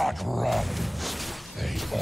blood runs. They all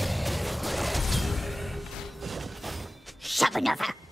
Shabanova!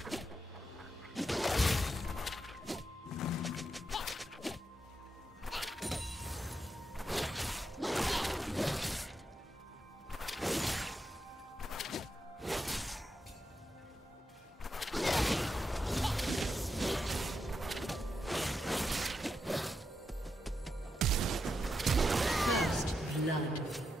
Blood.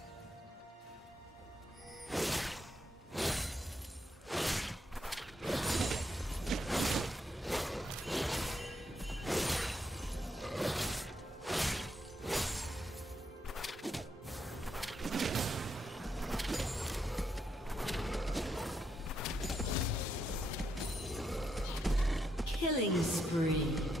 Killing spree.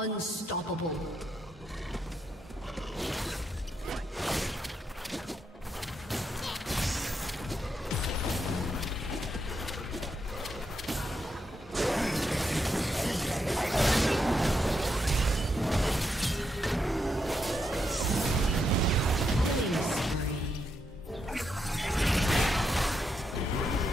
Unstoppable.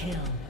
kill.